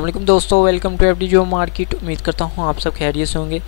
वालेकुम दोस्तों welcome to F D job market उम्मीद करता हूँ आप सब खैरियत होंगे।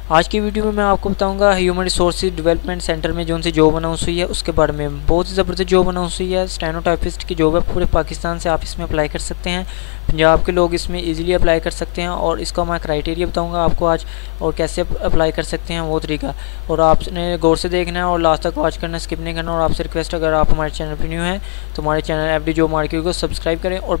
आज की वीडियो में मैं आपको बताऊँगा ह्यूमन रिसोर्स डेवलपमेंट सेंटर में जो उनसे जॉब अनाउंस हुई है, उसके बारे में बहुत ही ज़बरदस्त जॉब अनाउंस हुई है। स्टेनोटाइपिस्ट की जॉब है, पूरे पाकिस्तान से आप इसमें अप्लाई कर सकते हैं। पंजाब के लोग इसमें इजीली अप्लाई कर सकते हैं और इसका मैं क्राइटेरिया बताऊँगा आपको आज और कैसे अप्लाई कर सकते हैं वो तरीका। और आपने गौर से देखना है और लास्ट तक वॉच करना स्किप नहीं करना और आपसे रिक्वेस्ट अगर आप हमारे चैनल पर न्यू हैं तो हमारे channel F D job market को सब्सक्राइब करें और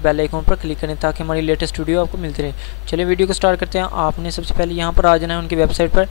बेल आइकॉन पर क्लिक करें ताकि हमारी लेटेस्ट वीडियो आपको मिलती रहे। चलिए वीडियो को स्टार्ट करते हैं। आपने सबसे पहले यहाँ पर आ जाना है उनकी वेबसाइट पर।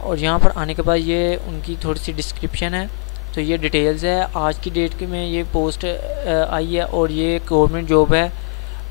और यहाँ पर आने के बाद ये उनकी थोड़ी सी डिस्क्रिप्शन है तो ये डिटेल्स है। आज की डेट के में ये पोस्ट आई है और ये गवर्नमेंट जॉब है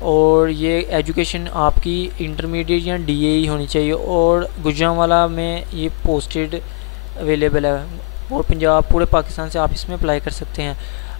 और ये एजुकेशन आपकी इंटरमीडिएट या डीए होनी चाहिए और गुजरावाला में ये पोस्टेड अवेलेबल है और पंजाब, पूरे पाकिस्तान से आप इसमें अप्लाई कर सकते हैं।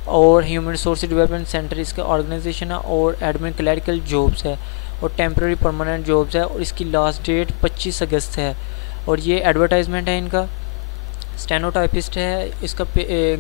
और ह्यूमन रिसोर्स डेवलपमेंट सेंटर इसका ऑर्गेनाइजेशन है और एडमिन क्लैरिकल जॉब्स है। और टेम्प्रेरी परमानेंट जॉब्स है और इसकी लास्ट डेट 25 अगस्त है। और ये एडवर्टाइजमेंट है इनका। स्टेनोटाइपिस्ट है, इसका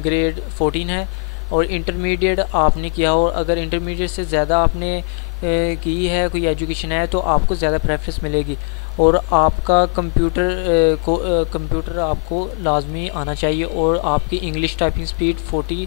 ग्रेड 14 है और इंटरमीडिएट आपने किया हो। अगर इंटरमीडिएट से ज़्यादा आपने की है, कोई एजुकेशन है तो आपको ज़्यादा प्रेफरेंस मिलेगी। और आपका कंप्यूटर को कंप्यूटर आपको लाजमी आना चाहिए और आपकी English typing speed 40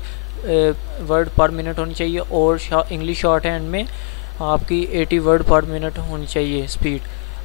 word per minute होनी चाहिए और इंग्लिश शॉर्ट हैंड में आपकी 80 वर्ड पर मिनट होनी चाहिए स्पीड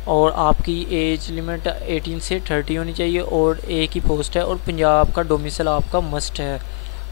और आपकी एज लिमिट 18 से 30 होनी चाहिए और एक ही पोस्ट है और पंजाब का डोमिसल आपका मस्ट है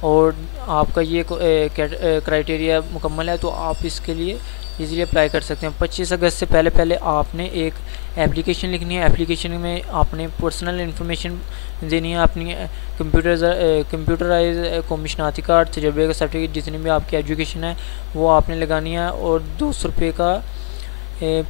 और आपका ये क्राइटेरिया मुकम्मल है तो आप इसके लिए इजीली अप्लाई कर सकते हैं। 25 अगस्त से पहले पहले आपने एक एप्लीकेशन लिखनी है। एप्लीकेशन में आपने पर्सनल इन्फॉर्मेशन देनी है। अपनी कंप्यूटर कंप्यूटराइज कमिशनाती कार्ड तजर्बे का सर्टिफिकेट जितनी भी आपकी एजुकेशन है, वो आपने लगानी है। और दो सौ रुपये का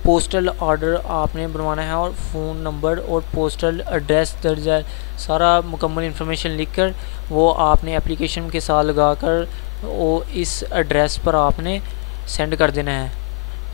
पोस्टल ऑर्डर आपने बनवाना है और फ़ोन नंबर और पोस्टल एड्रेस दर्ज है। सारा मुकम्मल इन्फॉर्मेशन लिखकर वो आपने एप्लीकेशन के साथ लगाकर वो इस एड्रेस पर आपने सेंड कर देना है।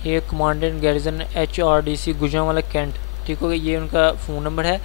ये commandant garrison H R D C Gujranwala cantt ठीक हो गया? ये उनका फ़ोन नंबर है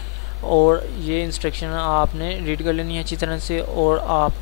और ये इंस्ट्रक्शन आपने रीड कर लेनी है अच्छी तरह से और आप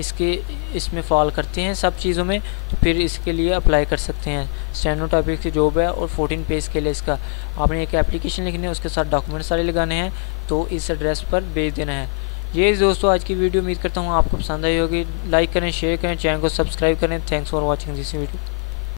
इसके, इसमें फॉल करते हैं सब चीज़ों में तो फिर इसके लिए अप्लाई कर सकते हैं। स्टैंडो टॉपिक की जॉब है और 14 पेज के लिए इसका। आपने एक एप्लीकेशन लिखनी है, उसके साथ डॉक्यूमेंट सारे लगाने हैं तो इस एड्रेस पर भेज देना है। ये दोस्तों आज की वीडियो उम्मीद करता हूँ आपको पसंद आई होगी। लाइक करें शेयर करें चैनल को सब्सक्राइब करें। Thanks for watching this video